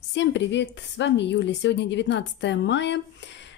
Всем привет! С вами Юля. Сегодня 19 мая.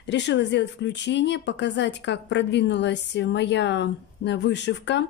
Решила сделать включение, показать, как продвинулась моя вышивка.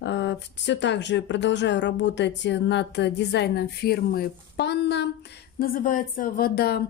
Э, Все так же продолжаю работать над дизайном фирмы Панна, называется «Вода».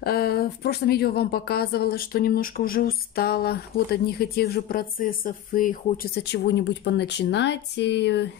Э, в прошлом видео вам показывала, что немножко уже устала от одних и тех же процессов и хочется чего-нибудь поначинать, и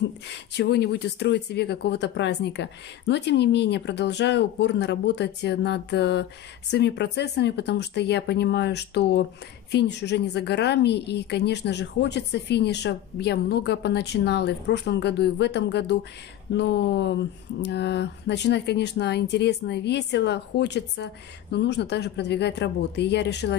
чего-нибудь устроить себе какого-то праздника. Но, тем не менее, продолжаю упорно работать над э, своими процессами, потому что я понимаю, что финиш уже не за горами, и, конечно же, хочется финиша. Я много поначинала и в прошлом году, и в этом году, но э, начинать, конечно, интересно весело, хочется, но нужно также продвигать работы. И я решила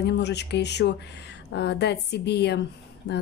немножечко еще э, дать себе Э,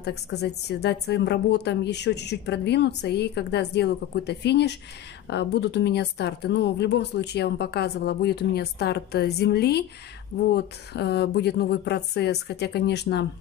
так сказать, дать своим работам еще чуть-чуть продвинуться, и когда сделаю какой-то финиш, э, будут у меня старты. Но в любом случае, я вам показывала, будет у меня старт земли, вот, э, будет новый процесс, хотя, конечно,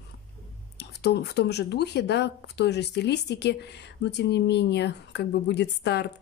в том, в том же духе, да, в той же стилистике, но тем не менее, как бы будет старт.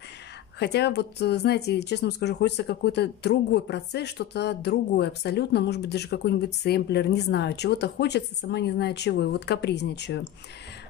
Хотя вот, э, знаете, честно вам скажу, хочется какой-то другой процесс, что-то другое абсолютно, может быть, даже какой-нибудь сэмплер, не знаю, чего-то хочется, сама не знаю чего, и вот капризничаю.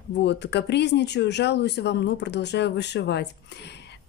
Вот, капризничаю, жалуюсь вам, но продолжаю вышивать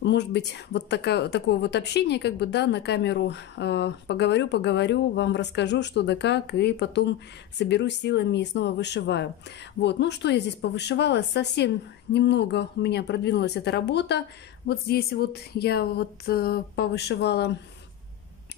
может быть, вот такая, такое вот общение, как бы, да, на камеру э, поговорю, поговорю, вам расскажу, что да как, и потом соберу силами и снова вышиваю. Вот, ну что я здесь повышивала, совсем немного у меня продвинулась эта работа. Вот здесь вот я вот э, повышивала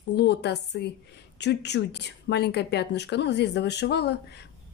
лотосы, чуть-чуть, маленькое пятнышко, ну, здесь довышивала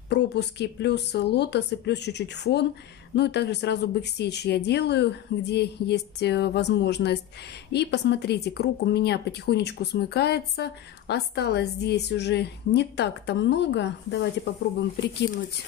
пропуски, плюс лотосы, плюс чуть-чуть фон. Ну и также сразу бэкстич я делаю, где есть э, возможность. И посмотрите, круг у меня потихонечку смыкается. Осталось здесь уже не так-то много. Давайте попробуем прикинуть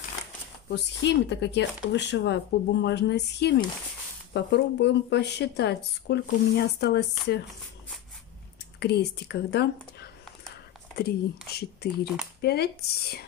по схеме, так как я вышиваю по бумажной схеме. Попробуем посчитать, сколько у меня осталось в крестиках, да? 3, 4, 5,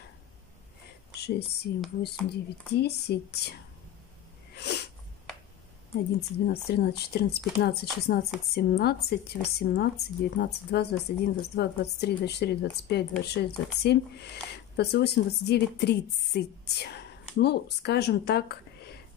6, 7, 8, 9, 10, 11, 12, 13, 14, 15, 16, 17, 18, 19, 20, 21, 22, 23, 24, 25, 26, 27, 28, 29, 30. Ну, скажем так,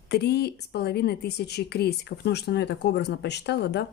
три с половиной тысячи крестиков, потому что, ну, я так образно посчитала, да,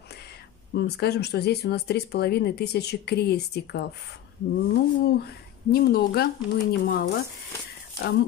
скажем, что здесь у нас три с половиной тысячи крестиков. Ну, немного, ну и немало.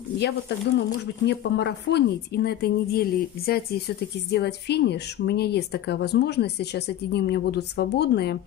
Я вот так думаю, может быть, мне помарафонить и на этой неделе взять и все-таки сделать финиш. У меня есть такая возможность. Сейчас эти дни у меня будут свободные.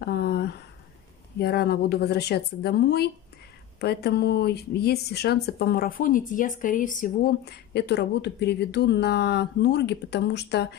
А, я рано буду возвращаться домой. Поэтому есть шансы помарафонить. Я, скорее всего, эту работу переведу на Нурги, потому что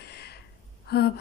а,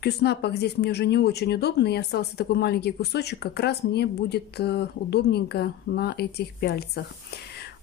кюснапах здесь мне уже не очень удобно. И остался такой маленький кусочек. Как раз мне будет э, удобненько на этих пяльцах.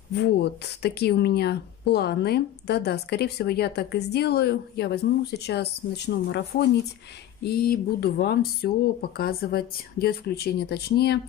Вот, такие у меня планы. Да-да, скорее всего, я так и сделаю. Я возьму сейчас, начну марафонить и буду вам все показывать, делать включение точнее.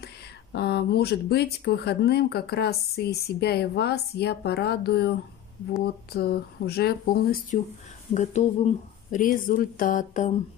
А, может быть, к выходным как раз и себя, и вас я порадую вот э, уже полностью готовым результатом.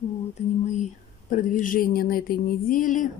Вот они мои продвижения на этой неделе.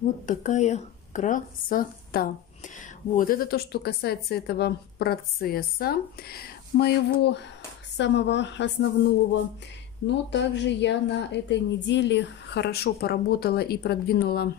Вот такая красота. Вот, это то, что касается этого процесса моего самого основного. Но также я на этой неделе хорошо поработала и продвинула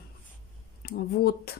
вот,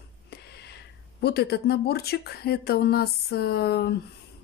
вот этот наборчик. Это у нас э,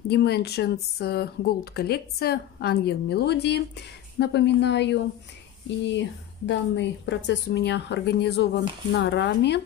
Dimensions Gold коллекция, Ангел Мелодии, напоминаю. И данный процесс у меня организован на раме.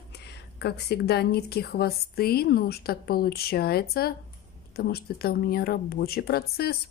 Как всегда, нитки, хвосты. Ну уж так получается, потому что это у меня рабочий процесс.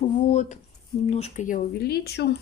Вот, немножко я увеличу,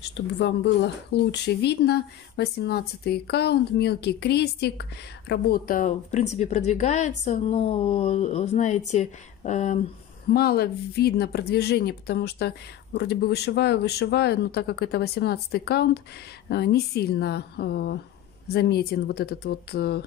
чтобы вам было лучше видно. 18 аккаунт, мелкий крестик. Работа, в принципе, продвигается, но, знаете, эм, мало видно продвижения, потому что вроде бы вышиваю, вышиваю, но так как это 18 аккаунт, э, не сильно э, заметен вот этот вот э,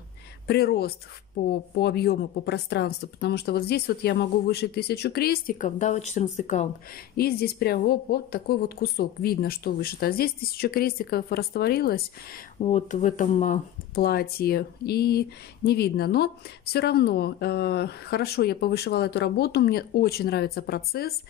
прирост по, по объему, по пространству, потому что вот здесь вот я могу вышить тысячу крестиков, да, вот 14 каунт, и здесь прям вот, вот такой вот кусок, видно, что вышито. А здесь тысяча крестиков растворилась вот в этом а, платье, и не видно, но все равно э, хорошо я повышивала эту работу, мне очень нравится процесс,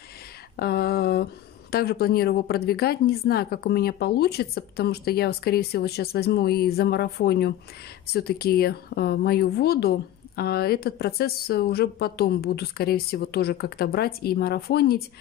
э, также планирую его продвигать. Не знаю, как у меня получится, потому что я, скорее всего, сейчас возьму и замарафоню все-таки э, мою воду. А этот процесс уже потом буду, скорее всего, тоже как-то брать и марафонить,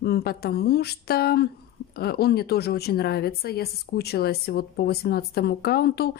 потому что э, он мне тоже очень нравится. Я соскучилась вот по 18 count у.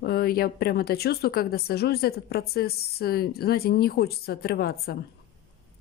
Э, я прям это чувствую, когда сажусь за этот процесс. Знаете, не хочется отрываться.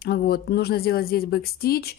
Вот, нужно сделать здесь backstitch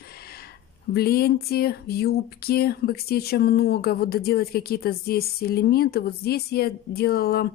в ленте, в юбке backstitch а много. Вот доделать какие-то здесь элементы. Вот здесь я делала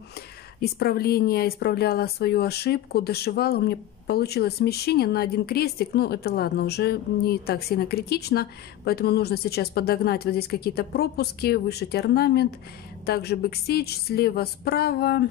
исправление, исправляла свою ошибку, дошивала. У меня получилось смещение на один крестик. Ну, это ладно, уже не так сильно критично. Поэтому нужно сейчас подогнать вот здесь какие-то пропуски, вышить орнамент. Также бэкстич слева, справа.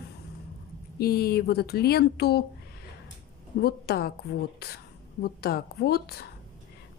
И вот эту ленту. Вот так вот. Вот так вот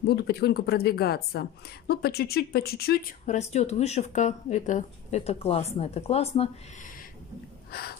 буду потихоньку продвигаться. Ну, по чуть-чуть, по чуть-чуть растет вышивка. Это, это классно, это классно.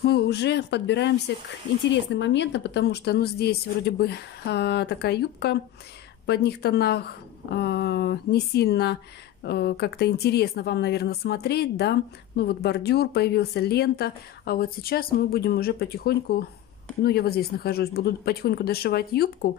Мы уже подбираемся к интересным моментам, потому что, ну, здесь вроде бы э, такая юбка в одних тонах, э, не сильно э, как-то интересно вам, наверное, смотреть, да. Ну, вот бордюр, появился лента, а вот сейчас мы будем уже потихоньку, ну, я вот здесь нахожусь, буду потихоньку дошивать юбку,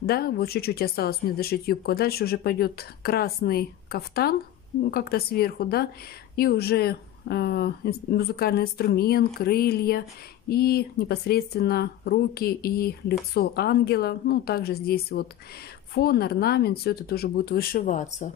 да, вот чуть-чуть осталось мне дошить юбку, а дальше уже пойдет красный кафтан, ну, как-то сверху, да, и уже э, музыкальный инструмент, крылья и непосредственно руки и лицо ангела. Ну, также здесь вот фон, орнамент, все это тоже будет вышиваться.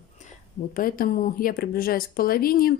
Вот поэтому я приближаюсь к половине,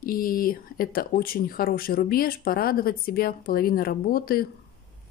и это очень хороший рубеж, порадовать себя, половина работы,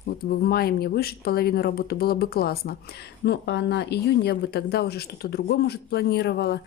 вот бы в мае мне вышить половину работы, было бы классно. Ну, а на июнь я бы тогда уже что-то другое, может, планировала.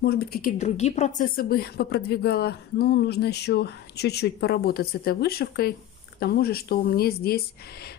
Может быть, какие-то другие процессы бы попродвигала. Но нужно еще чуть-чуть поработать с этой вышивкой. К тому же, что мне здесь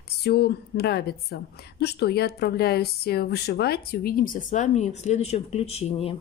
все нравится. Ну что, я отправляюсь вышивать. Увидимся с вами в следующем включении.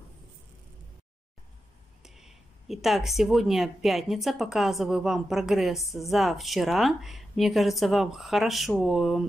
Итак, сегодня пятница. Показываю вам прогресс за вчера. Мне кажется, вам хорошо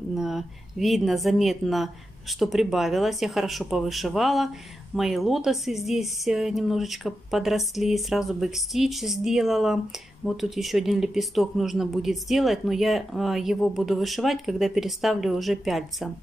видно, заметно, что прибавилось. Я хорошо повышивала. Мои лотосы здесь э, немножечко подросли. Сразу бэкстич сделала. Вот тут еще один лепесток нужно будет сделать, но я э, его буду вышивать, когда переставлю уже пяльца.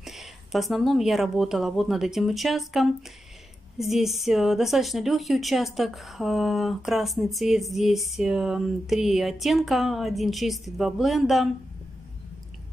В основном я работала вот над этим участком. Здесь э, достаточно легкий участок, красный цвет, здесь три оттенка, один чистый, два бленда.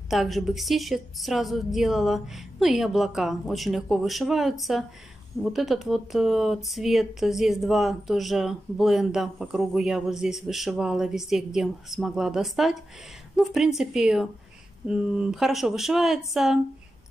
Также бэкстич сразу сделала. Ну и облака очень легко вышиваются. Вот этот вот э, цвет, здесь два тоже бленда по кругу я вот здесь вышивала везде, где смогла достать. Ну, в принципе, хорошо вышивается,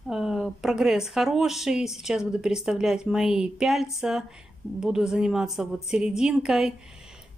э, прогресс хороший. Сейчас буду переставлять мои пяльца, буду заниматься вот серединкой.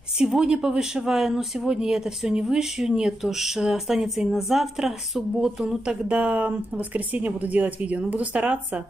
Сегодня повышиваю, но сегодня я это все не вышью, нет уж, останется и на завтра, субботу, ну тогда в воскресенье буду делать видео, но буду стараться.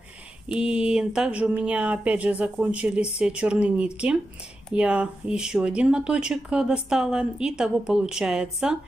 И также у меня опять же закончились черные нитки, я еще один моточек достала, и того получается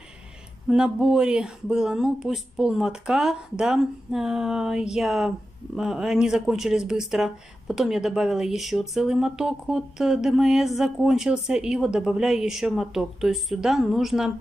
в наборе было, ну пусть пол мотка, да, а, я они закончились быстро. Потом я добавила еще целый моток, вот э, ДМС закончился, и вот добавляю еще моток. То есть сюда нужно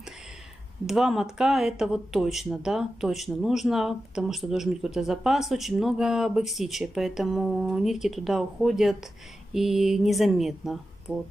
два мотка, это вот точно, да, точно нужно, потому что должен быть какой-то запас, очень много бэксичей, поэтому нитки туда уходят и незаметно. Вот.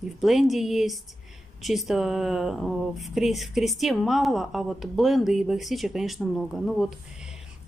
И в бленде есть, чисто э, в, кресте мало, а вот бленды и бэксичи, конечно, много. Ну вот,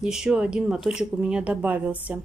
еще один моточек у меня добавился.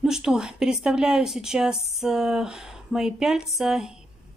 Ну что, переставляю сейчас э, мои пяльца,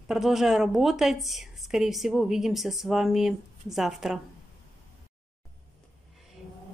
продолжаю работать. Скорее всего, увидимся с вами завтра.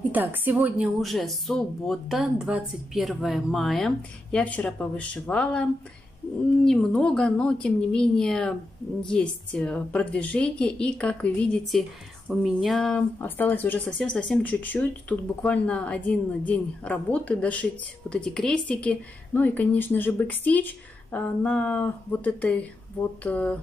Итак, сегодня уже суббота, 21 мая. Я вчера повышивала немного, но тем не менее есть продвижение. И, как вы видите, у меня осталось уже совсем-совсем чуть-чуть. Тут буквально один день работы дошить вот эти крестики. Ну и, конечно же, backstitch э, на вот этой вот э,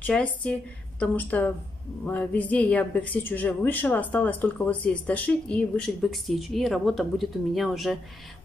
части, потому что э, везде я backstitch уже вышила, осталось только вот здесь дошить и вышить backstitch. И работа будет у меня уже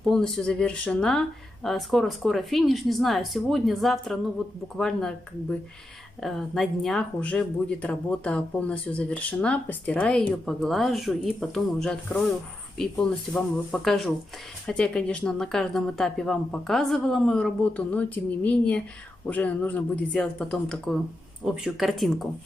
полностью завершена. Скоро-скоро финиш, не знаю, сегодня, завтра, ну вот буквально как бы на днях уже будет работа полностью завершена. Постираю ее, поглажу и потом уже открою и полностью вам его покажу. Хотя конечно, на каждом этапе вам показывала мою работу, но тем не менее уже нужно будет сделать потом такую общую картинку.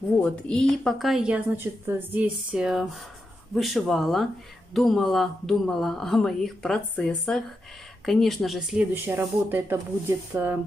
Вот, и пока я, значит, здесь э, вышивала, думала, думала о моих процессах. Конечно же, следующая работа это будет э,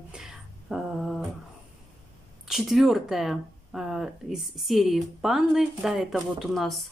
четвертая э, из серии панны. Да, это вот у нас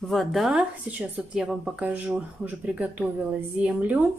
вода. Сейчас вот я вам покажу, уже приготовила землю.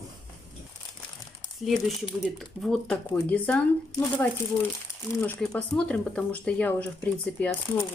Следующий будет вот такой дизайн. Ну, давайте его немножко и посмотрим, потому что я уже, в принципе, основу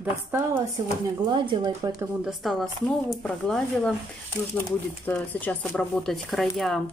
достала. Сегодня гладила, и поэтому достала основу, прогладила. Нужно будет э, сейчас обработать края а,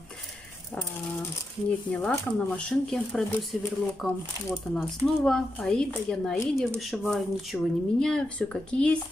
нет, не лаком, на машинке пройдусь оверлоком. Вот она основа. Аида. Я на Аиде вышиваю, ничего не меняю, все как есть.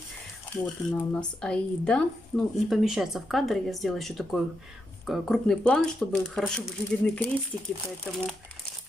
Вот она у нас Аида. Ну, не помещается в кадр. Я сделала еще такой э, крупный план, чтобы хорошо были видны крестики, поэтому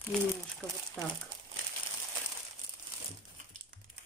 немножко вот так.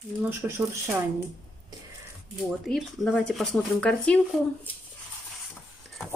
Немножко шуршаний. Вот, и давайте посмотрим картинку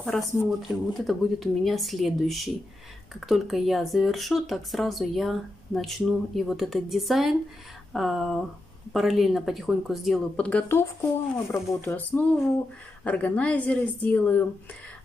рассмотрим. Вот это будет у меня следующий. Как только я завершу, так сразу я начну и вот этот дизайн. А, параллельно потихоньку сделаю подготовку, обработаю основу, органайзеры сделаю.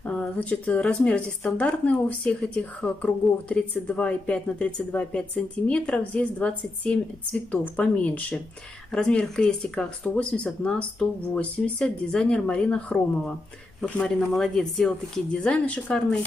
А, значит, размер здесь стандартный у всех этих кругов 32,5 на 32,5 сантиметров. Здесь 27 цветов, поменьше. Размер в крестиках 180 на 180. Дизайнер Марина Хромова. Вот Марина молодец, сделала такие дизайны шикарные.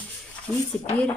И теперь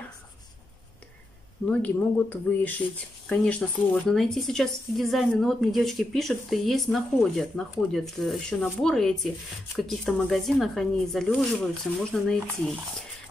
ноги могут вышить. Конечно, сложно найти сейчас эти дизайны, но вот мне девочки пишут, есть, находят. Находят еще наборы эти в каких-то магазинах, они залеживаются, можно найти.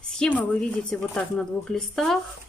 Схема вы видите вот так на двух листах.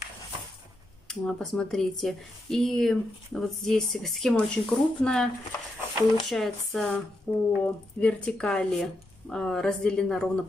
А, посмотрите. И вот здесь схема очень крупная. Получается по вертикали разделена ровно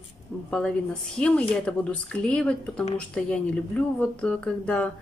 половина схемы. Я это буду склеивать, потому что я не люблю, вот э, когда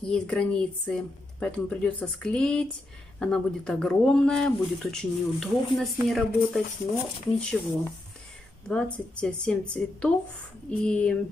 есть границы. Поэтому придется склеить. Она будет огромная, будет очень неудобно с ней работать, но ничего. 27 цветов и,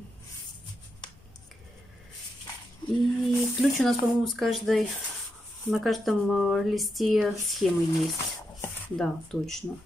и ключ у нас, по-моему, с каждой, на каждом э, листе схемы есть. Да, точно.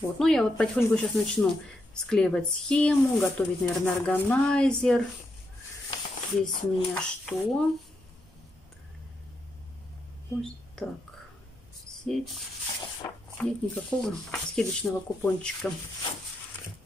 Вот. Ну, я вот потихоньку сейчас начну склеивать схему, готовить, наверное, органайзер. Здесь у меня что? Вот так. Сеть. Нет никакого скидочного купончика.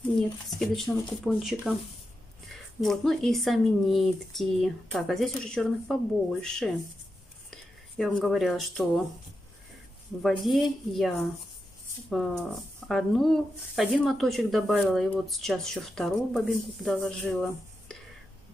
Нет скидочного купончика. Вот, ну и сами нитки. Так, а здесь уже черных побольше. Я вам говорила, что в воде я одну, один моточек добавила, и вот сейчас еще вторую бобинку доложила.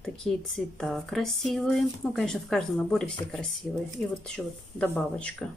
Такие цвета красивые. Ну, конечно, в каждом наборе все красивые. И вот еще вот добавочка.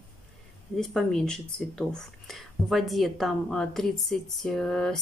Здесь поменьше цветов. В воде там 37. А,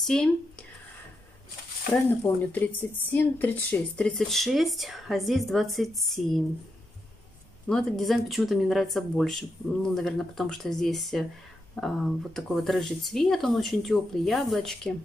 Правильно помню, 37, 36, 36, а здесь 27. Но этот дизайн почему-то мне нравится больше. Ну, наверное, потому что здесь э, вот такой вот рыжий цвет, он очень теплый, яблочки.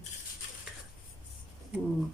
Вот.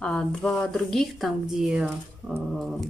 А два других, там где э,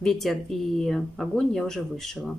ветер и огонь, я уже вышила.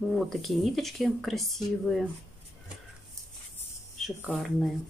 Вот такие ниточки красивые, шикарные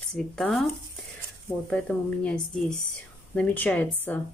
цвета. Вот поэтому у меня здесь намечается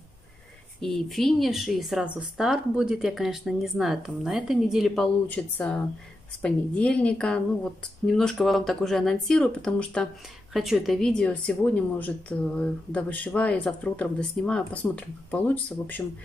и финиш, и сразу старт будет. Я, конечно, не знаю, там на этой неделе получится с понедельника. Ну вот немножко вам так уже анонсирую, потому что хочу это видео сегодня, может, э, довышиваю, завтра утром доснимаю, посмотрим, как получится. В общем,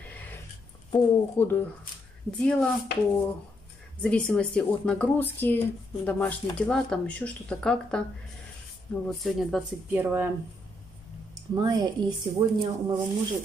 по ходу дела, по зависимости от нагрузки, домашние дела, там еще что-то как-то. Вот сегодня 21 мая, и сегодня у моего мужа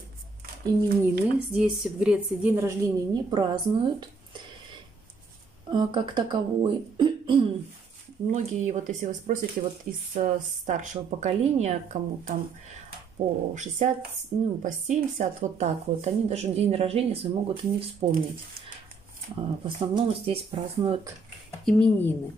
именины. Здесь в Греции день рождения не празднуют как таковой. Многие, вот если вы спросите вот из э, старшего поколения, кому там по 60, ну, по 70, вот так вот, они даже день рождения свой могут и не вспомнить. А, в основном здесь празднуют именины.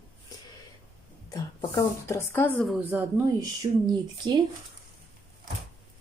Так, пока вам тут рассказываю, заодно ищу нитки.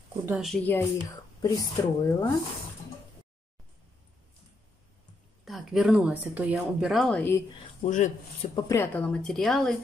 Куда же я их пристроила? Так, вернулась, а то я убирала и уже все попрятала материалы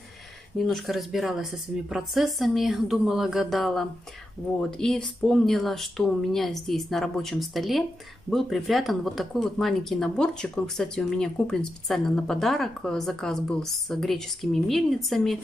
немножко разбиралась со своими процессами, думала, гадала. Вот, и вспомнила, что у меня здесь на рабочем столе был припрятан вот такой вот маленький наборчик. Он, кстати, у меня куплен специально на подарок. Заказ был с греческими мельницами.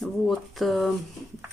Вот, э,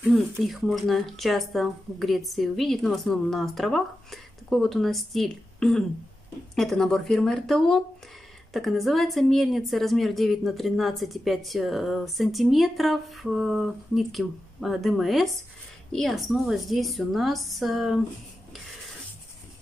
их можно часто в Греции увидеть, но в основном на островах. Такой вот у нас стиль. Это набор фирмы РТО так и называется мельница, размер 9 на 13,5 э, сантиметров, э, нитки э, ДМС. И основа здесь у нас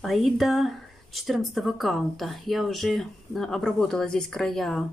Аида 14 каунта. Я уже обработала здесь края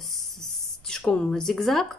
стежком зигзаг.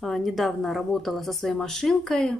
Недавно работала со своей машинкой,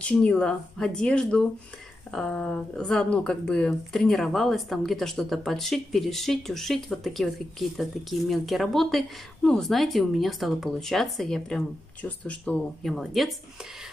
чинила одежду, заодно как бы тренировалась, там где-то что-то подшить, перешить, ушить, вот такие вот какие-то такие мелкие работы. Ну, знаете, у меня стало получаться, я прям чувствую, что я молодец.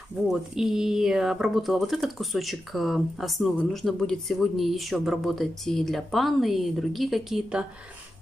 Вот, и обработала вот этот кусочек э, основы. Нужно будет сегодня еще обработать и для панны, и другие какие-то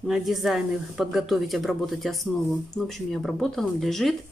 дизайны, подготовить, обработать основу. В общем, я обработала, он лежит.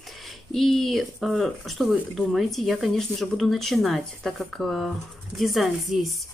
И э, что вы думаете? Я, конечно же, буду начинать, так как э, дизайн здесь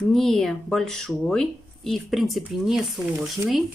небольшой и, в принципе, не сложный.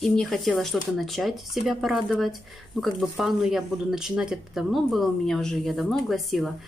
И мне хотелось что-то начать, себя порадовать. Ну, как бы панну я буду начинать, это давно было у меня уже, я давно огласила.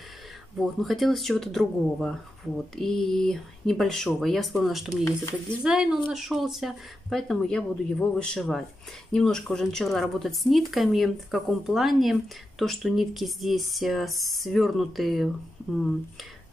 Вот, но хотелось чего-то другого, вот, и небольшого. Я вспомнила, что у меня есть этот дизайн, он нашелся, поэтому я буду его вышивать. Немножко уже начала работать с нитками. В каком плане? То, что нитки здесь э, свернуты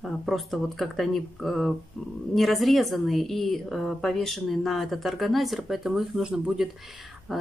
а, просто вот как-то они э, не разрезаны и э, повешены на этот органайзер, поэтому их нужно будет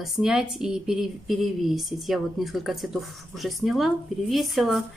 снять и перевесить. Я вот несколько цветов уже сняла, перевесила.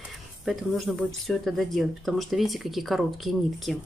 Поэтому нужно будет все это доделать, потому что видите, какие короткие нитки.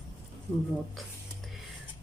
Вот.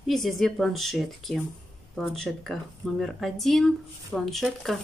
И здесь две планшетки. Планшетка номер один, планшетка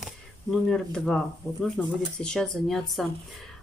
номер два. Вот нужно будет сейчас заняться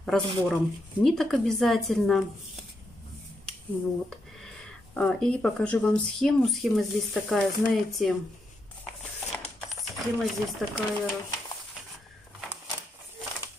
разбором ниток обязательно. Вот. А, и покажу вам схему. Схема здесь такая, знаете, схема здесь такая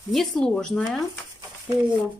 несложная по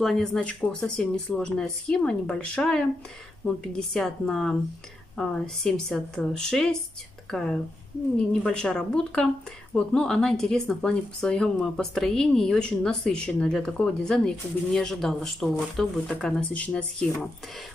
плане значков совсем несложная схема, небольшая. Вон 50 на 76, а, такая небольшая работка. Вот, но она интересна в плане в своем построении и очень насыщенная. Для такого дизайна я как бы не ожидала, что вот то будет такая насыщенная схема.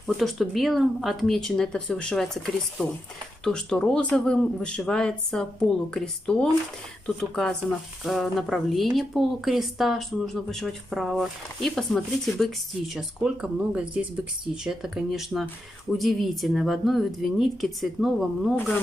Вот то, что белым отмечено, это все вышивается крестом. То, что розовым вышивается полукрестом. Тут указано э, направление полукреста, что нужно вышивать вправо. И посмотрите бэкстича, сколько много здесь бэкстича. Это, конечно, удивительно. В одной и в две нитки цветного много.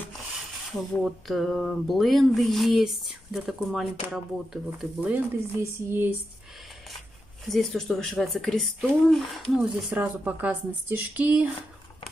Вот, э, бленды есть для такой маленькой работы. Вот и бленды здесь есть. Здесь то, что вышивается крестом. Ну, здесь сразу показаны стежки.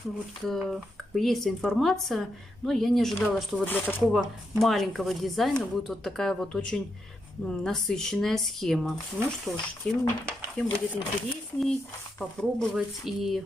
Вот, э, есть информация, но я не ожидала, что вот для такого маленького дизайна будет вот такая вот очень насыщенная схема. Ну что ж, тем, тем будет интересней попробовать и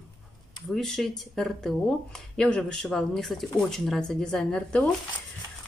вышить РТО. Я уже вышивала. Мне, кстати, очень нравится дизайн РТО.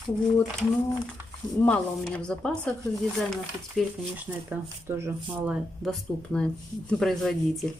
Вот, но мало у меня в запасах их дизайнов. И теперь, конечно, это тоже малодоступный производитель.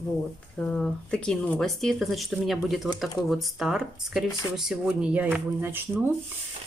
Вот. Э, такие новости. Это значит, у меня будет вот такой вот старт. Скорее всего, сегодня я его и начну,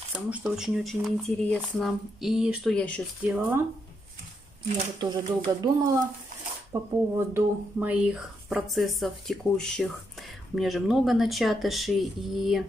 потому что очень-очень интересно. И что я еще сделала? Я вот тоже долго думала по поводу моих процессов текущих. У меня же много начатышей, и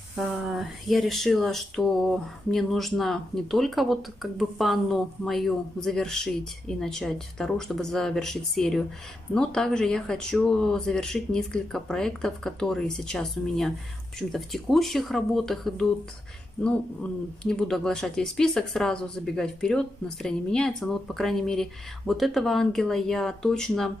я решила, что мне нужно не только вот как бы панну мою завершить и начать вторую, чтобы завершить серию, но также я хочу завершить несколько проектов, которые сейчас у меня, в общем-то, в текущих работах идут. Ну, не буду оглашать весь список сразу, забегать вперед, настроение меняется, но вот, по крайней мере, вот этого ангела я точно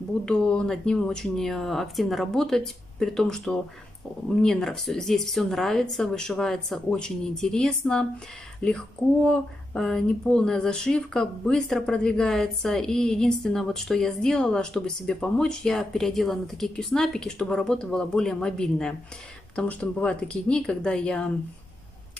буду над ним очень э, активно работать, при том, что мне здесь все нравится, вышивается очень интересно, легко, э, неполная зашивка, быстро продвигается. И единственное, вот что я сделала, чтобы себе помочь, я переодела на такие кюснапики, чтобы работа была более мобильная. Потому что бывают такие дни, когда я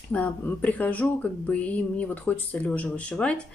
э, прихожу, как бы, и мне вот хочется лежа вышивать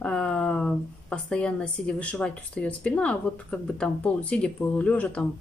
э, постоянно сидя вышивать устает спина, а вот как бы там полусидя, полулежа, там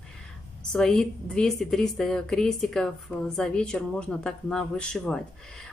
свои 200-300 крестиков за вечер можно так навышивать.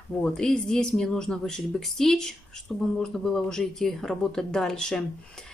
Вот. И здесь мне нужно вышить бэкстич, чтобы можно было уже идти работать дальше. А,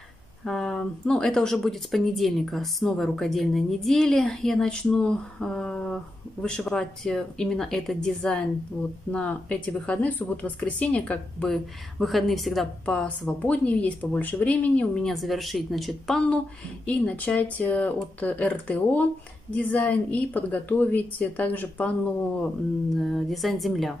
ну, это уже будет с понедельника, с новой рукодельной недели я начну а, вышивать э, именно этот дизайн вот на эти выходные, субботу, воскресенье, как бы выходные всегда посвободнее, есть побольше времени, у меня завершить, значит, панну и начать э, от РТО дизайн и подготовить также панну э, дизайн земля.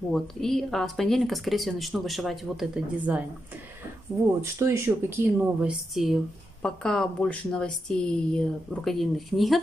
Вот. И а с понедельника, скорее всего, начну вышивать вот этот дизайн. Вот, что еще, какие новости? Пока больше новостей рукодельных нет.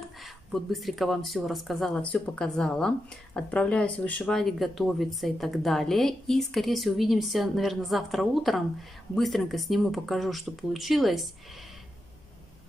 Вот быстренько вам все рассказала, все показала. Отправляюсь вышивать, готовиться и так далее. И, скорее всего, увидимся, наверное, завтра утром. Быстренько сниму, покажу, что получилось.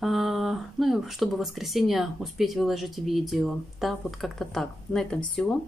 А, ну и чтобы в воскресенье успеть выложить видео. Да, вот как-то так. На этом все.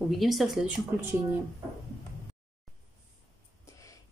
Увидимся в следующем включении.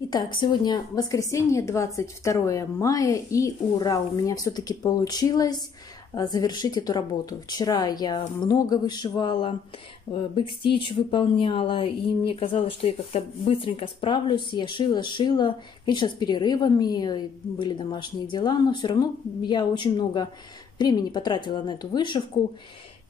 Итак, сегодня воскресенье, 22 мая, и ура, у меня все-таки получилось а, завершить эту работу. Вчера я много вышивала, э, backstitch выполняла, и мне казалось, что я как-то быстренько справлюсь. Я шила, шила, конечно, с перерывами, были домашние дела, но все равно я очень много времени потратила на эту вышивку.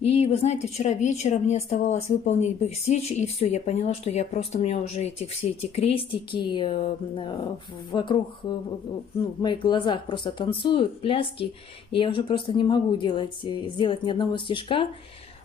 И вы знаете, вчера вечером мне оставалось выполнить backstitch, и все, я поняла, что я просто, у меня уже эти, все эти крестики э, вокруг, э, ну, в моих глазах просто танцуют, пляски, и я уже просто не могу делать, э, сделать ни одного стежка.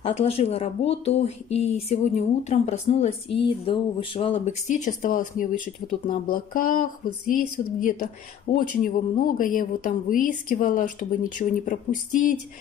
Отложила работу, и сегодня утром проснулась и довышивала backstitch. Оставалось мне вышить вот тут на облаках, вот здесь вот где-то. Очень его много, я его там выискивала, чтобы ничего не пропустить.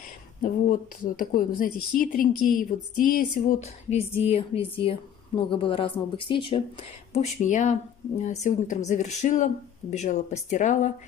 Вот такой, вы знаете, хитренький. Вот здесь вот везде, везде много было разного backstitch а. В общем, я э, сегодня утром завершила, бежала, постирала.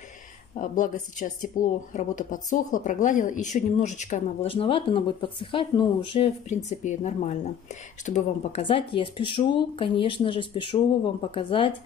А, благо сейчас тепло, работа подсохла, прогладила. Еще немножечко она влажновата, она будет подсыхать, но уже, в принципе, нормально. Чтобы вам показать, я спешу, конечно же, спешу вам показать,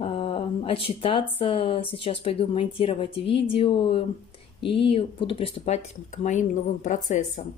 а, отчитаться. Сейчас пойду монтировать видео, и буду приступать к моим новым процессам.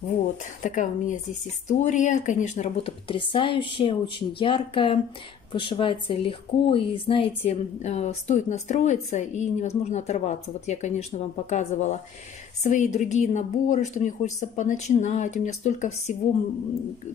Вот, такая у меня здесь история. Конечно, работа потрясающая, очень яркая, вышивается легко. И, знаете, э, стоит настроиться и невозможно оторваться. Вот я, конечно, вам показывала свои другие наборы, что мне хочется поначинать. У меня столько всего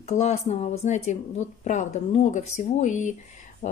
классного. Вы знаете, вот правда, много всего. И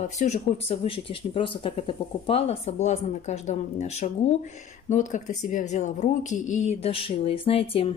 все же хочется вышить, я ж не просто так это покупала, соблазна на каждом шагу, но вот как-то себя взяла в руки и дошила. И знаете,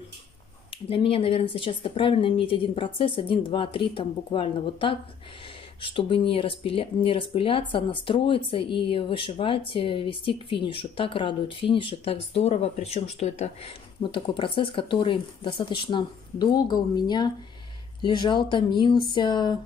для меня, наверное, сейчас это правильно иметь один процесс, один, два, три, там буквально вот так, чтобы не, распыля... не распыляться, настроиться и вышивать, э, вести к финишу. Так радует финиши, так здорово. Причем, что это вот такой процесс, который достаточно долго у меня лежал, томился,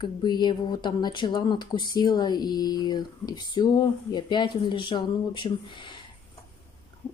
как бы я его там начала, надкусила, и, и все, и опять он лежал. Ну, в общем,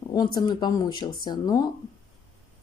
он со мной помучился, но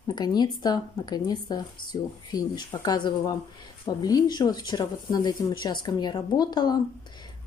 наконец-то, наконец-то все, финиш. Показываю вам поближе. Вот вчера вот над этим участком я работала.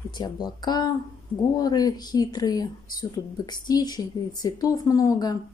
Эти облака, горы хитрые, все тут бэкстич, и цветов много.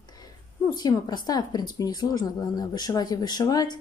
Ну, схема простая, в принципе, несложно. Главное вышивать и вышивать.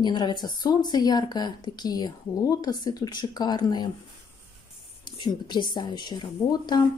Мне нравится солнце яркое, такие лотосы тут шикарные. В общем, потрясающая работа.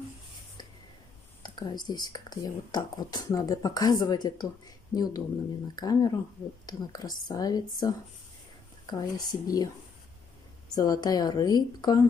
Такая здесь как-то я вот так вот надо показывать эту. Неудобно мне на камеру. Вот она красавица. Такая себе золотая рыбка.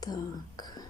Так.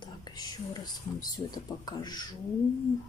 Так, еще раз вам все это покажу.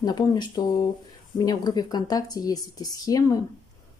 Напомню, что у меня в группе ВКонтакте есть эти схемы.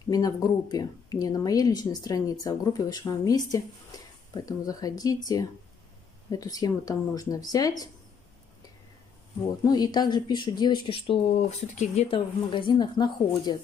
Именно в группе, не на моей личной странице, а в группе «Вышла вместе». Поэтому заходите. Эту схему там можно взять. Вот. Ну и также пишут девочки, что все-таки где-то в магазинах находят.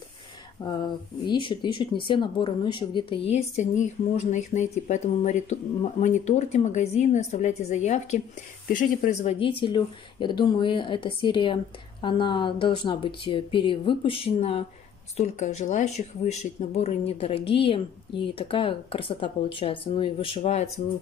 Э, ищут, ищут, не все наборы, но еще где-то есть, они их можно их найти. Поэтому мониторьте магазины, оставляйте заявки, пишите производителю. Я думаю, э, эта серия, она должна быть перевыпущена. Столько желающих вышить, наборы недорогие, и такая красота получается. Ну и вышивается, ну,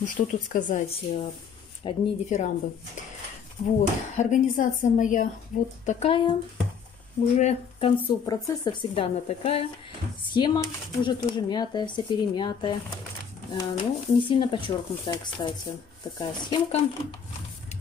ну что тут сказать, э, одни дифирамбы. Вот, организация моя вот такая. Уже к концу процесса всегда она такая. Схема уже тоже мятая, вся перемятая. Э, ну, не сильно подчеркнутая, кстати. Такая схемка.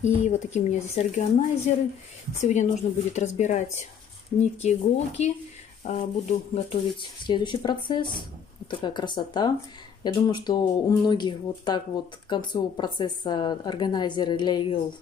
И вот такие у меня здесь органайзеры. Сегодня нужно будет разбирать нитки, иголки. Э, буду готовить следующий процесс. Вот такая красота. Я думаю, что у многих вот так вот к концу процесса органайзеры для игл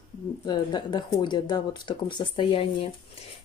э, доходят, да, вот в таком состоянии.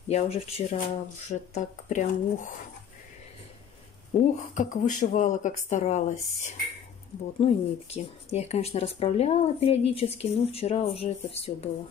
Я уже вчера уже так прям ух, ух, как вышивала, как старалась. Вот, ну и нитки. Я их, конечно, расправляла периодически, но вчера уже это все было.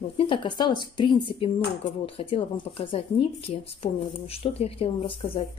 Вот, не так осталось, в принципе, много. Вот, хотела вам показать нитки. Вспомнила, думаю, что-то я хотела вам рассказать.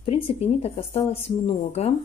В принципе, ниток осталось много.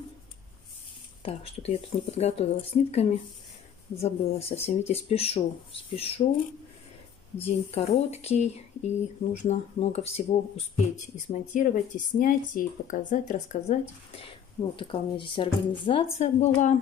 Так, что-то я тут не подготовила с нитками. Забыла совсем. Видите, спешу. Спешу. День короткий. И нужно много всего успеть. И смонтировать, и снять, и показать, рассказать. Вот такая у меня здесь организация была.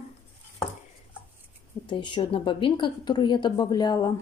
Это еще одна бобинка, которую я добавляла.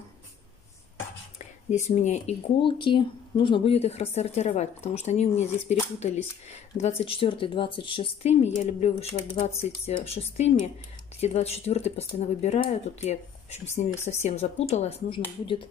Здесь у меня иголки. Нужно будет их рассортировать, потому что они у меня здесь перепутались 24 26 -ми. Я люблю вышивать 26 -ми. Эти 24 постоянно выбираю. Тут я, в общем, с ними совсем запуталась. Нужно будет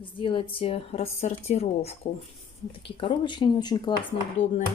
сделать э, рассортировку. Вот такие коробочки, они очень классные, удобные.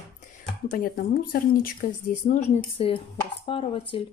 Ну, понятно, мусорничка. Здесь ножницы, распарыватель.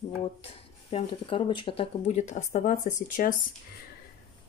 Вот. Прям вот эта коробочка так и будет оставаться сейчас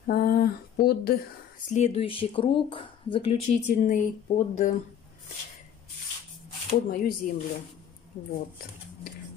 а, под следующий круг заключительный под, под мою землю. Вот.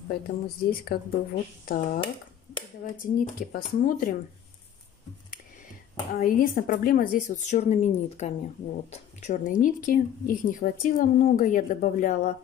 Поэтому здесь как бы вот так. Давайте нитки посмотрим. А, единственная проблема здесь вот с черными нитками. Вот черные нитки, их не хватило много, я добавляла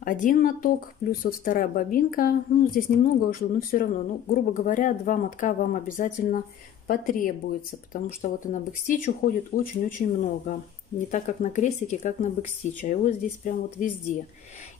один моток, плюс вот вторая бобинка. Ну, здесь немного ушло, но все равно, ну, грубо говоря, два мотка вам обязательно потребуется, потому что вот и на бэкстич уходит очень-очень много. Не так, как на крестике, как на backstitch, а его здесь прям вот везде.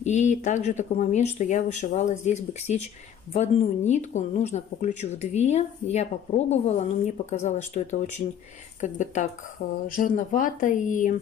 И также такой момент, что я вышивала здесь backstitch в одну нитку, нужно по ключу в две. Я попробовала, но мне показалось, что это очень как бы так э, жирновато и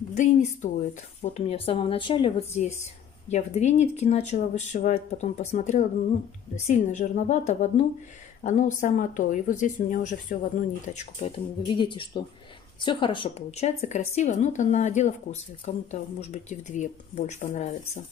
да и не стоит. Вот у меня в самом начале вот здесь я в две нитки начала вышивать, потом посмотрела, думаю, ну, сильно жирновато в одну оно само то. И вот здесь у меня уже все в одну ниточку, поэтому вы видите, что все хорошо получается, красиво, но это на дело вкуса. Кому-то, может быть, и в две больше понравится.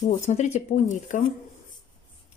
Вот, смотрите по ниткам.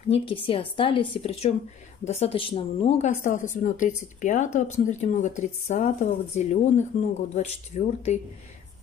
Нитки все остались, и причем достаточно много осталось, особенно 35-го, посмотрите, много 30-го, вот зеленых много, вот 24-й,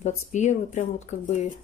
21-й, прям вот как бы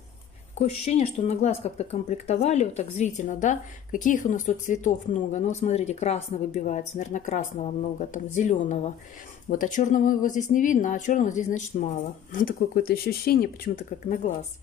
Такое ощущение, что на глаз как-то комплектовали, вот так зрительно, да, каких у нас тут цветов много. Ну, смотрите, красный выбивается, наверное, красного много, там, зеленого. Вот, а черного его здесь не видно, а черного здесь, значит, мало. Ну, такое какое-то ощущение, почему-то как на глаз.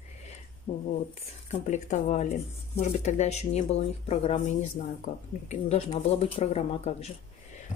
Вот, комплектовали. Может быть, тогда еще не было у них программы, я не знаю как. Ну, должна была быть программа, а как же?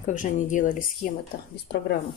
Как же они делали схемы-то без программы?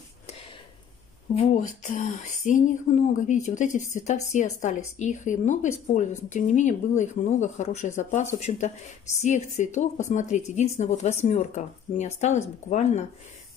Вот, э, синих много. Видите, вот эти цвета все остались. Их и много используют, но тем не менее было их много, хороший запас. В общем-то, всех цветов, посмотрите, единственное, вот восьмерка. Меня осталось буквально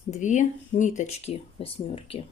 две ниточки восьмерки.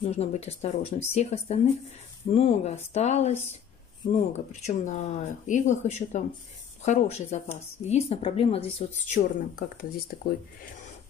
Нужно быть осторожным. Всех остальных много осталось, много. Причем на иглах еще там хороший запас. Единственная проблема здесь вот с черным. Как-то здесь такой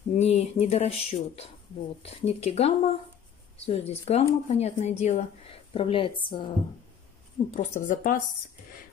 не, недорасчет. Вот. Нитки гамма Все здесь гамма, понятное дело. Отправляется ну, просто в запас.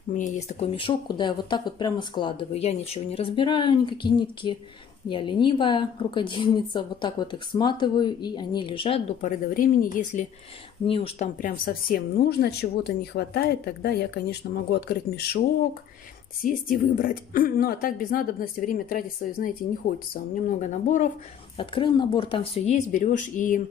У меня есть такой мешок, куда я вот так вот прямо складываю. Я ничего не разбираю, никакие нитки. Я ленивая рукодельница, вот так вот их сматываю, и они лежат до поры до времени. Если мне уж там прям совсем нужно, чего-то не хватает, тогда я, конечно, могу открыть мешок, сесть и выбрать. Ну, а так без надобности время тратить свое, знаете, не хочется. У меня много наборов. Открыл набор, там все есть, берешь и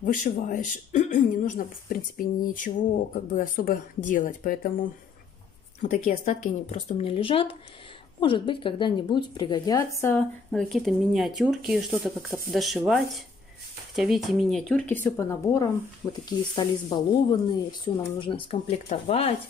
вышиваешь. не нужно, в принципе, ничего как бы особо делать. Поэтому вот такие остатки, они просто у меня лежат. Может быть, когда-нибудь пригодятся на какие-то миниатюрки, что-то как-то дошивать. Хотя, видите, миниатюрки все по наборам. Вот такие стали избалованные. Все нам нужно скомплектовать,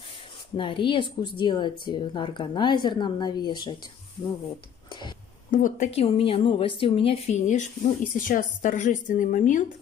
нарезку сделать, на органайзер нам навешать. Ну вот. Ну вот такие у меня новости, у меня финиш. Ну и сейчас торжественный момент.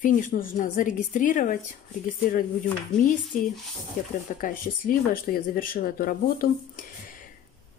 Финиш нужно зарегистрировать. Регистрировать будем вместе. Я прям такая счастливая, что я завершила эту работу.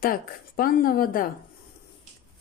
Так, панна вода.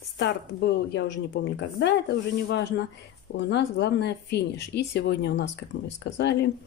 Старт был, я уже не помню когда, это уже не важно. У нас главное финиш. И сегодня у нас, как мы сказали,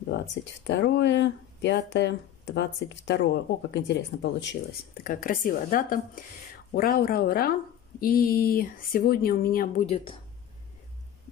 22, 5, 22. О, как интересно получилось. Такая красивая дата. Ура, ура, ура. И сегодня у меня будет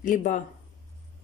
либо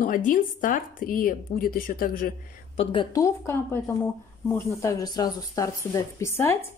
ну, один старт, и будет еще также подготовка, поэтому можно также сразу старт сюда вписать.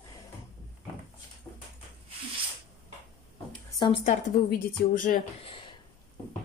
Сам старт вы увидите уже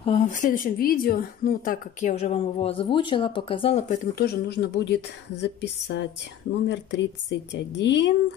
а, в следующем видео. Ну, так как я уже вам его озвучила, показала, поэтому тоже нужно будет записать. Номер 31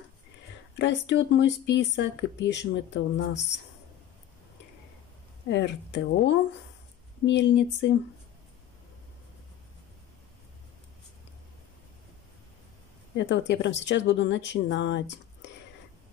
растет мой список. И пишем это у нас РТО мельницы. Это вот я прям сейчас буду начинать.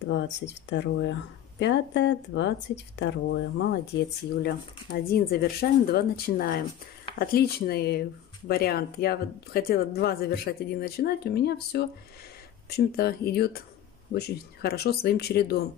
22 Пятое, двадцать второе. Молодец, Юля. Один завершаем, два начинаем. Отличный вариант. Я хотела два завершать, один начинать. У меня все, в общем-то, идет очень хорошо своим чередом.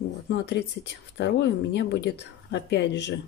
Вот. Ну а 32 у меня будет опять же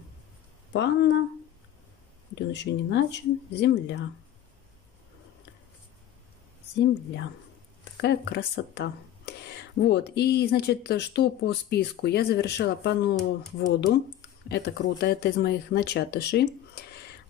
панна. Он еще не начал. Земля. Земля. Такая красота. Вот, и, значит, что по списку? Я завершила пану воду. Это круто, это из моих начатышей.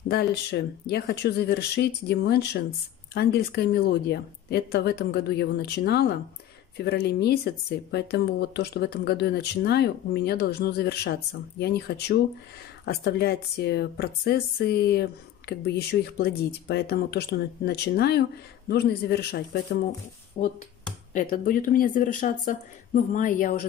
Дальше я хочу завершить Dimensions Ангельская мелодия. Это в этом году я его начинала, в феврале месяце, поэтому вот то, что в этом году я начинаю, у меня должно завершаться. Я не хочу оставлять э, процессы, как бы еще их плодить. Поэтому то, что начинаю, нужно и завершать. Поэтому вот этот будет у меня завершаться. Ну, в мае я уже,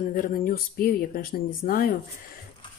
наверное, не успею. Я, конечно, не знаю.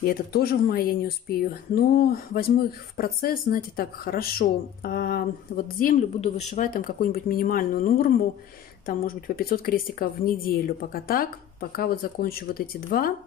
И это тоже в мае я не успею. Но возьму их в процесс, знаете, так, хорошо. А вот землю буду вышивать там какую-нибудь минимальную норму. Там, может быть, по 500 крестиков в неделю. Пока так. Пока вот закончу вот эти два.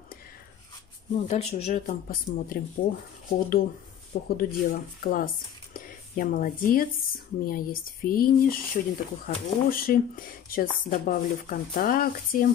Ну, дальше уже там посмотрим по ходу, по ходу дела. Класс. Я молодец, у меня есть финиш, еще один такой хороший. Сейчас добавлю ВКонтакте.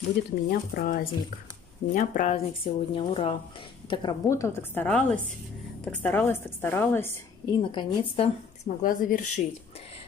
Будет у меня праздник. У меня праздник сегодня, ура! так работала, так старалась, так старалась, так старалась. И, наконец-то, смогла завершить.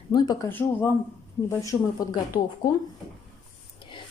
Ну и покажу вам небольшую мою подготовку.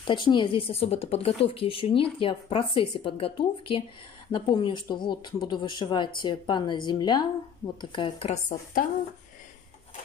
Точнее, здесь особо-то подготовки еще нет. Я в процессе подготовки. Напомню, что вот буду вышивать пана земля. Вот такая красота.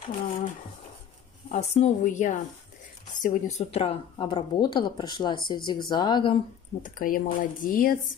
А, основу я сегодня с утра обработала, прошлась зигзагом. Вот такая я молодец.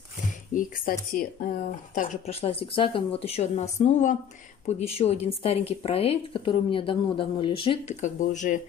И, кстати, э, также прошла зигзагом вот еще одна основа под еще один старенький проект, который у меня давно-давно лежит. И как бы уже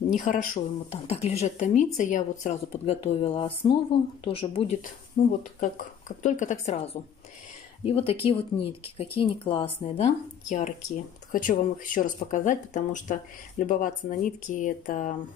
нехорошо ему там так лежать, томиться. Я вот сразу подготовила основу. Тоже будет, ну вот как, как только, так сразу. И вот такие вот нитки, какие они классные, да, яркие. Хочу вам их еще раз показать, потому что любоваться на нитки это,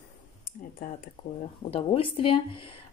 это такое удовольствие.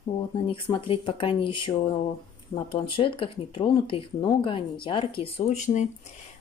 Вот на них смотреть, пока они еще на планшетках не тронуты, их много, они яркие, сочные.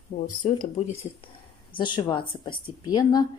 Вот все это будет зашиваться постепенно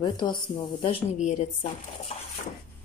в эту основу. Даже не верится.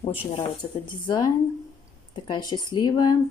Очень нравится этот дизайн. Такая счастливая,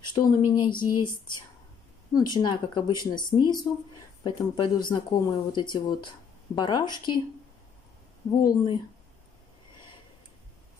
что он у меня есть. Ну, начинаю, как обычно, снизу. Поэтому пойдут знакомые вот эти вот барашки, волны.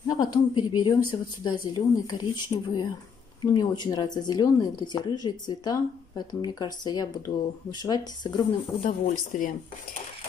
А потом переберемся вот сюда, зеленые, коричневые. Ну, мне очень нравятся зеленые, вот эти рыжие цвета. Поэтому, мне кажется, я буду вышивать с огромным удовольствием.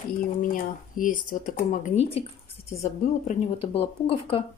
И у меня есть вот такой магнитик. Кстати, забыла про него. Это была пуговка.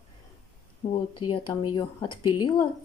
Вот, я там ее отпилила.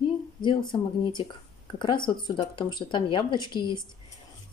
И сделался магнитик. Как раз вот сюда, потому что там яблочки есть.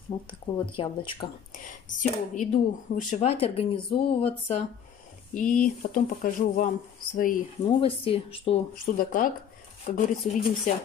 Вот такое вот яблочко. Все, иду вышивать, организовываться. И потом покажу вам свои новости, что, что да как. Как говорится, увидимся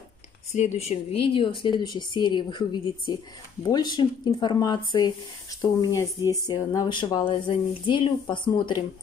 в следующем видео, в следующей серии вы увидите больше информации, что у меня здесь э, навышивала за неделю. Посмотрим,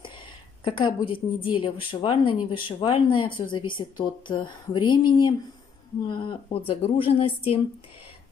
какая будет неделя вышивальная, не вышивальная. Все зависит от э, времени, э, от загруженности.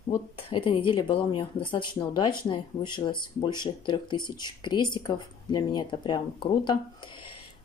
Вот эта неделя была у меня достаточно удачная. Вышилось больше 3000 крестиков. Для меня это прям круто.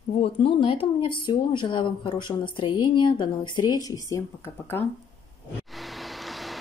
Вот, ну на этом у меня все. Желаю вам хорошего настроения. До новых встреч и всем пока-пока.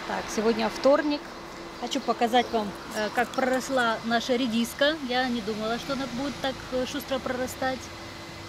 Так, сегодня вторник. Хочу показать вам, э, как проросла наша редиска. Я не думала, что она будет так э, шустро прорастать.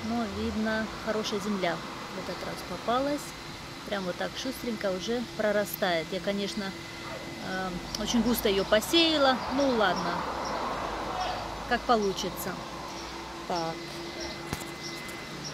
Но видно, хорошая земля в этот раз попалась. Прям вот так шустренько уже прорастает. Я, конечно, э, очень густо ее посеяла. Ну ладно, как получится. Так.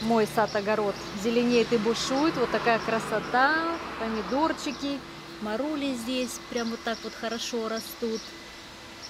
Мой сад-огород зеленеет и бушует. Вот такая красота. Помидорчики. Марули здесь прям вот так вот хорошо растут.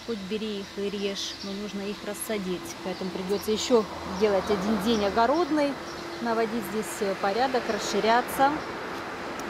Хоть бери их и режь, но нужно их рассадить. Поэтому придется еще делать один день огородный, наводить здесь э, порядок, расширяться.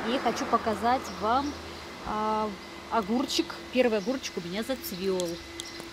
И хочу показать вам а, огурчик. Первый огурчик у меня зацвел.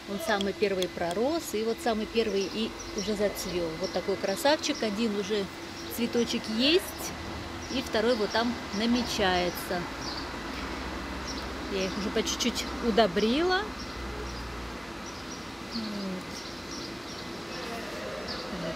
Он самый первый пророс, и вот самый первый и уже зацвел. Вот такой красавчик. Один уже цветочек есть, и второй вот там намечается. Я их уже по чуть-чуть удобрила.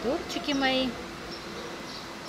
Помидорчики мои.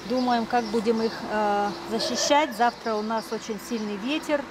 Думаем, как будем их э, защищать. Завтра у нас очень сильный ветер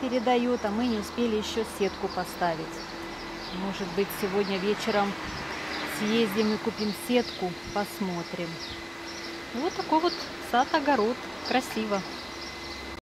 передает, а мы не успели еще сетку поставить. Может быть, сегодня вечером съездим и купим сетку, посмотрим. Вот такой вот сад-огород. Красиво.